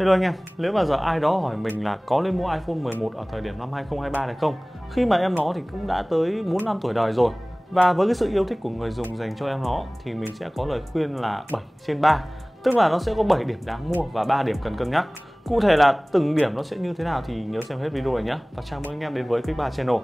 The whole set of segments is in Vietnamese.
Hello anh em, nếu mà giờ ai đó hỏi mình là có nên mua iPhone 11 ở thời điểm năm 2023 này không? Khi mà em nó thì cũng đã tới 4 năm tuổi đời rồi. Và với cái sự yêu thích của người dùng dành cho em nó thì mình sẽ có lời khuyên là 7 trên 3 Tức là nó sẽ có 7 điểm đáng mua và 3 điểm cần cân nhắc. Cụ thể là từng điểm nó sẽ như thế nào thì nhớ xem hết video này nhé Và chào mừng anh em đến với Click 3 Channel.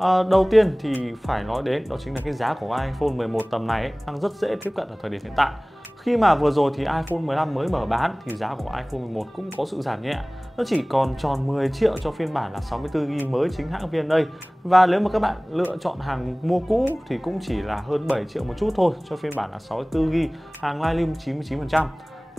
À, đầu tiên thì phải nói đến đó chính là cái giá của iPhone 11 tầm này ấy, đang rất dễ tiếp cận ở thời điểm hiện tại. Khi mà vừa rồi thì iPhone 15 mới mở bán thì giá của iPhone 11 cũng có sự giảm nhẹ. Nó chỉ còn tròn 10 triệu cho phiên bản là 64GB mới chính hãng VNA. Và nếu mà các bạn lựa chọn hàng mua cũ thì cũng chỉ là hơn 7 triệu một chút thôi cho phiên bản là 64GB hàng Lightroom 99%.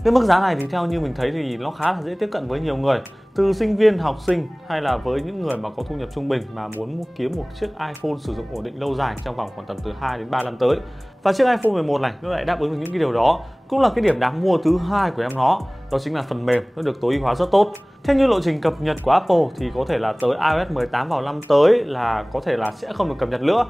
Cái mức giá này thì theo như mình thấy thì nó khá là dễ tiếp cận với nhiều người từ sinh viên, học sinh hay là với những người mà có thu nhập trung bình mà muốn kiếm một chiếc iPhone sử dụng ổn định lâu dài trong vòng khoảng tầm từ 2 đến 3 năm tới. Và chiếc iPhone 11 này nó lại đáp ứng được những cái điều đó. Cũng là cái điểm đáng mua thứ hai của em nó, đó chính là phần mềm nó được tối ưu hóa rất tốt. Theo như lộ trình cập nhật của Apple thì có thể là tới iOS 18 vào năm tới là có thể là sẽ không được cập nhật nữa.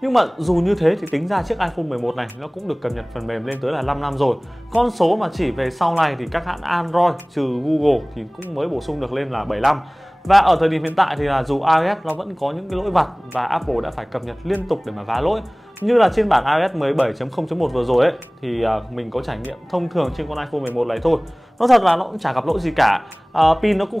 Nhưng mà dù như thế thì tính ra chiếc iPhone 11 này nó cũng được cập nhật phần mềm lên tới là 5 năm rồi. Con số mà chỉ về sau này thì các hãng Android trừ Google thì cũng mới bổ sung được lên là 75. Và ở thời điểm hiện tại thì là dù iOS nó vẫn có những cái lỗi vặt và Apple đã phải cập nhật liên tục để mà vá lỗi. Như là trên bản iOS 17.0.1 vừa rồi ấy thì à, mình có trải nghiệm thông thường trên con iPhone 11 này thôi. Nó thật là nó cũng chả gặp lỗi gì cả. À, pin nó cũng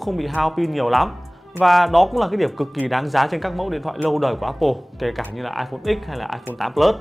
không bị hao pin nhiều lắm. Và đó cũng là cái điểm cực kỳ đáng giá trên các mẫu điện thoại lâu đời của Apple kể cả như là iPhone X hay là iPhone 8 Plus.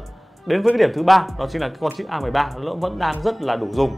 Đến với cái điểm thứ ba đó chính là cái con chip A13 nó vẫn đang rất là đủ dùng.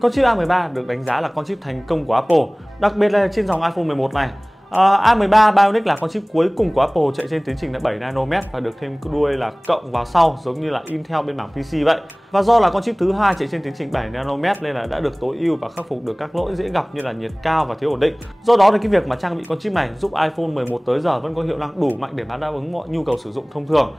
Con chip A13 được đánh giá là con chip thành công của Apple đặc biệt là trên dòng iPhone 11 này. Ờ, uh, A13 Bionic là con chip cuối cùng của Apple chạy trên tiến trình là 7 nanomet và được thêm đuôi là cộng vào sau giống như là Intel bên mảng PC vậy. Và do là con chip thứ hai chạy trên tiến trình 7 nanomet nên là đã được tối ưu và khắc phục được các lỗi dễ gặp như là nhiệt cao và thiếu ổn định. Do đó thì cái việc mà trang bị con chip này giúp iPhone 11 tới giờ vẫn có hiệu năng đủ mạnh để mà đáp ứng mọi nhu cầu sử dụng thông thường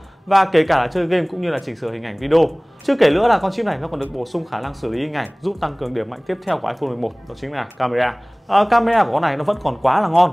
và kể cả là chơi game cũng như là chỉnh sửa hình ảnh video. Chưa kể nữa là con chip này nó còn được bổ sung khả năng xử lý hình ảnh giúp tăng cường điểm mạnh tiếp theo của iPhone 11 đó chính là camera. À, camera của con này nó vẫn còn quá là ngon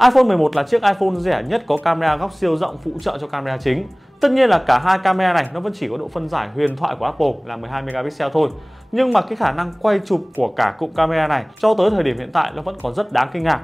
iPhone 11 là chiếc iPhone rẻ nhất có camera góc siêu rộng phụ trợ cho camera chính. Tất nhiên là cả hai camera này nó vẫn chỉ có độ phân giải huyền thoại của Apple là 12 megapixel thôi. Nhưng mà cái khả năng quay chụp của cả cụm camera này cho tới thời điểm hiện tại nó vẫn còn rất đáng kinh ngạc.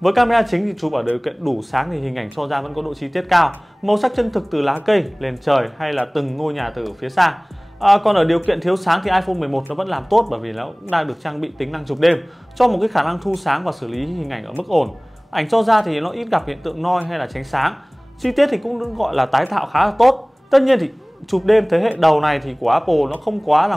Với camera chính thì chụp ở điều kiện đủ sáng thì hình ảnh cho ra vẫn có độ chi tiết cao, màu sắc chân thực từ lá cây, nền trời hay là từng ngôi nhà từ phía xa. À, còn ở điều kiện thiếu sáng thì iPhone 11 nó vẫn làm tốt bởi vì nó cũng đang được trang bị tính năng chụp đêm cho một cái khả năng thu sáng và xử lý hình ảnh ở mức ổn ảnh cho ra thì nó ít gặp hiện tượng noi hay là tránh sáng. Chi tiết thì cũng gọi là tái tạo khá là tốt. Tất nhiên thì chụp đêm thế hệ đầu này thì của Apple nó không quá là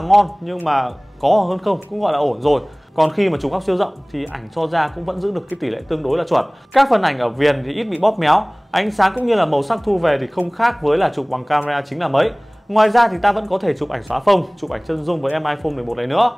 ngon, nhưng mà có hơn không cũng gọi là ổn rồi. Còn khi mà chụp góc siêu rộng thì ảnh cho ra cũng vẫn giữ được cái tỷ lệ tương đối là chuẩn. Các phần ảnh ở viền thì ít bị bóp méo. Ánh sáng cũng như là màu sắc thu về thì không khác với là chụp bằng camera chính là mấy. Ngoài ra thì ta vẫn có thể chụp ảnh xóa phông, chụp ảnh chân dung với em iPhone 11 này nữa.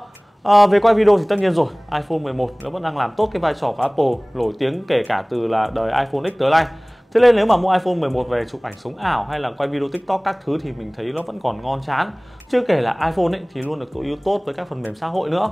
À, về quay video thì tất nhiên rồi, iPhone 11 nó vẫn đang làm tốt cái vai trò của Apple nổi tiếng kể cả từ là đời iPhone X tới nay. Thế nên nếu mà mua iPhone 11 về chụp ảnh sống ảo hay là quay video TikTok các thứ thì mình thấy nó vẫn còn ngon chán. Chưa kể là iPhone ấy thì luôn được tối ưu tốt với các phần mềm xã hội nữa.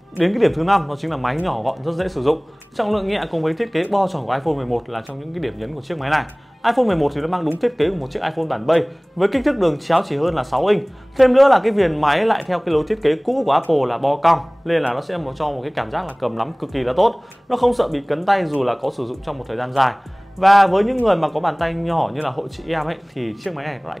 Đến cái điểm thứ năm đó chính là máy nhỏ gọn rất dễ sử dụng. Trọng lượng nhẹ cùng với thiết kế bo tròn của iPhone 11 là trong những cái điểm nhấn của chiếc máy này iPhone 11 thì nó mang đúng thiết kế của một chiếc iPhone bản bay, với kích thước đường chéo chỉ hơn là 6 inch. Thêm nữa là cái viền máy lại theo cái lối thiết kế cũ của Apple là bo cong, nên là nó sẽ cho một cái cảm giác là cầm nắm cực kỳ là tốt. Nó không sợ bị cấn tay dù là có sử dụng trong một thời gian dài. Và với những người mà có bàn tay nhỏ như là hội chị em ấy, thì chiếc máy này lại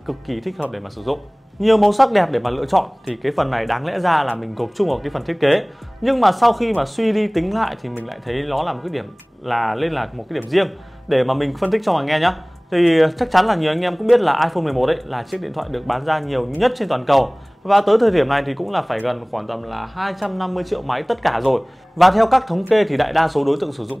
cực kỳ thích hợp để mà sử dụng nhiều màu sắc đẹp để mà lựa chọn, thì cái phần này đáng lẽ ra là mình gộp chung vào cái phần thiết kế nhưng mà sau khi mà suy đi tính lại thì mình lại thấy nó là một cái điểm là, lên là một cái điểm riêng để mà mình phân tích cho mà nghe nhá. Thì chắc chắn là nhiều anh em cũng biết là iPhone 11 ấy là chiếc điện thoại được bán ra nhiều nhất trên toàn cầu. Và tới thời điểm này thì cũng là phải gần khoảng tầm là 250 triệu máy tất cả rồi. Và theo các thống kê thì đại đa số đối tượng sử dụng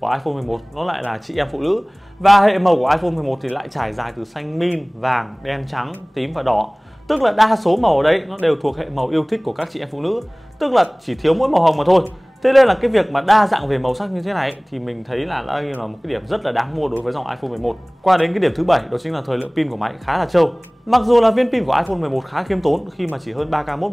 của iPhone 11 nó lại là chị em phụ nữ. Và hệ màu của iPhone 11 thì lại trải dài từ xanh min, vàng, đen trắng, tím và đỏ. Tức là đa số màu ở đấy nó đều thuộc hệ màu yêu thích của các chị em phụ nữ. Tức là chỉ thiếu mỗi màu hồng mà thôi. Thế nên là cái việc mà đa dạng về màu sắc như thế này thì mình thấy là đây là một cái điểm rất là đáng mua đối với dòng iPhone 11. Qua đến cái điểm thứ bảy đó chính là thời lượng pin của máy khá là trâu. Mặc dù là viên pin của iPhone 11 khá khiêm tốn khi mà chỉ hơn 3K mốt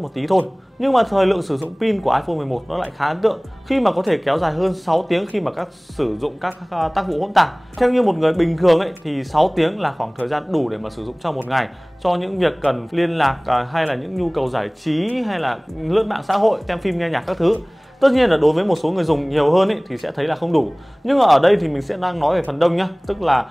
một tí thôi Nhưng mà thời lượng sử dụng pin của iPhone 11 nó lại khá ấn tượng Khi mà có thể kéo dài hơn 6 tiếng khi mà các sử dụng các tác vụ hỗn tạp Theo như một người bình thường ấy thì 6 tiếng là khoảng thời gian đủ để mà sử dụng trong một ngày Cho những việc cần liên lạc à, hay là những nhu cầu giải trí hay là lướt mạng xã hội, xem phim nghe nhạc các thứ Tất nhiên là đối với một số người dùng nhiều hơn ý, thì sẽ thấy là không đủ. Nhưng mà ở đây thì mình sẽ đang nói về phần đông nhá. Tức là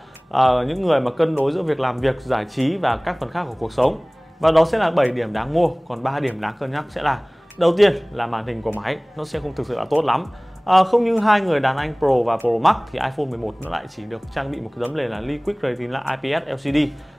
uh, những người mà cân đối giữa việc làm việc giải trí và các phần khác của cuộc sống. Và đó sẽ là 7 điểm đáng mua còn 3 điểm đáng cân nhắc sẽ là đầu tiên là màn hình của máy nó sẽ không thực sự là tốt lắm À, không như hai người đàn anh Pro và Pro Max thì iPhone 11 nó lại chỉ được trang bị một cái tấm nền là Liquid Retina IPS LCD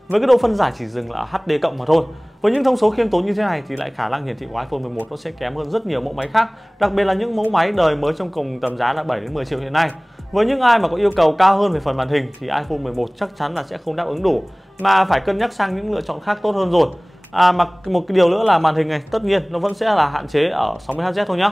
với cái độ phân giải chỉ dừng là HD cộng mà thôi. Với những thông số khiêm tốn như thế này thì lại khả năng hiển thị của iPhone 11 nó sẽ kém hơn rất nhiều mẫu máy khác, đặc biệt là những mẫu máy đời mới trong cùng tầm giá là 7 đến 10 triệu hiện nay. Với những ai mà có yêu cầu cao hơn về phần màn hình thì iPhone 11 chắc chắn là sẽ không đáp ứng đủ mà phải cân nhắc sang những lựa chọn khác tốt hơn rồi. À mà một cái điều nữa là màn hình này tất nhiên nó vẫn sẽ là hạn chế ở 60Hz thôi nhá.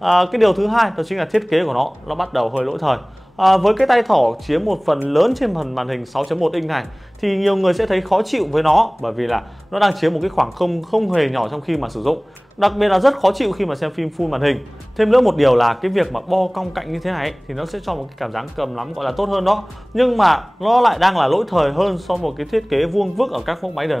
À, cái điều thứ hai đó chính là thiết kế của nó nó bắt đầu hơi lỗi thời. À, với cái tay thỏ chiếm một phần lớn trên phần màn hình 6.1 inch này thì nhiều người sẽ thấy khó chịu với nó bởi vì là nó đang chiếm một cái khoảng không không hề nhỏ trong khi mà sử dụng. Đặc biệt là rất khó chịu khi mà xem phim full màn hình. Thêm nữa một điều là cái việc mà bo cong cạnh như thế này thì nó sẽ cho một cái cảm giác cầm nắm gọi là tốt hơn đó. Nhưng mà nó lại đang là lỗi thời hơn so với một cái thiết kế vuông vức ở các mẫu máy đời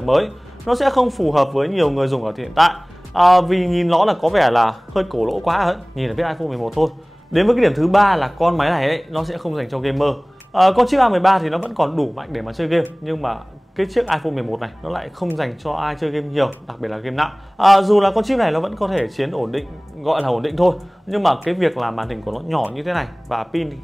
mới. Nó sẽ không phù hợp với nhiều người dùng ở hiện tại. À, vì nhìn nó là có vẻ là hơi cổ lỗ quá ấy nhìn là biết iPhone 11 thôi đến với cái điểm thứ ba là con máy này ấy, nó sẽ không dành cho gamer. À, con chip A13 thì nó vẫn còn đủ mạnh để mà chơi game nhưng mà cái chiếc iPhone 11 này nó lại không dành cho ai chơi game nhiều đặc biệt là game nặng. À, dù là con chip này nó vẫn có thể chiến ổn định gọi là ổn định thôi nhưng mà cái việc là màn hình của nó nhỏ như thế này và pin thì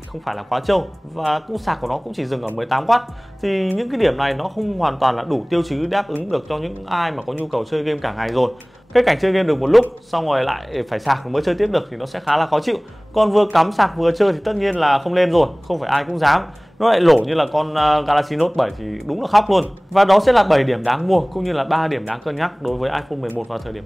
không phải là quá trâu và cũng sạc của nó cũng chỉ dừng ở 18W thì những cái điểm này nó không hoàn toàn là đủ tiêu chí đáp ứng được cho những ai mà có nhu cầu chơi game cả ngày rồi cái cảnh chơi game được một lúc xong rồi lại phải sạc mới chơi tiếp được thì nó sẽ khá là khó chịu. Còn vừa cắm sạc vừa chơi thì tất nhiên là không lên rồi không phải ai cũng dám. Nó lại lổ như là con à, Galaxy Note 7 thì đúng là khóc luôn. Và đó sẽ là 7 điểm đáng mua cũng như là 3 điểm đáng cân nhắc đối với iPhone 11 vào thời điểm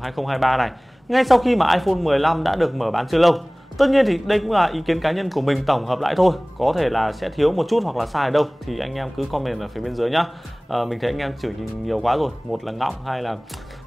2023 này. Ngay sau khi mà iPhone 15 đã được mở bán chưa lâu. Tất nhiên thì đây cũng là ý kiến cá nhân của mình tổng hợp lại thôi. Có thể là sẽ thiếu một chút hoặc là sai ở đâu Thì anh em cứ comment ở phía bên dưới nhá. À, Mình thấy anh em chửi nhiều quá rồi. Một là ngọng hai là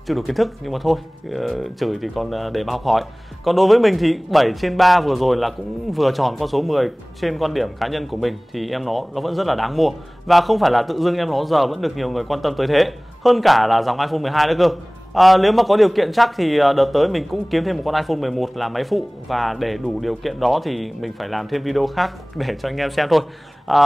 chưa đủ kiến thức nhưng mà thôi ờ, chửi thì còn ờ, để mà học hỏi còn đối với mình thì 7 trên 3 vừa rồi là cũng vừa tròn con số 10 trên quan điểm cá nhân của mình thì em nó nó vẫn rất là đáng mua và không phải là tự dưng em nó giờ vẫn được nhiều người quan tâm tới thế hơn cả là dòng iPhone 12 nữa cơ À, nếu mà có điều kiện chắc thì đợt tới mình cũng kiếm thêm một con iPhone 11 là máy phụ và để đủ điều kiện đó thì mình phải làm thêm video khác để cho anh em xem thôi. À,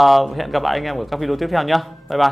hẹn gặp lại anh em ở các video tiếp theo nhé. Bye bye.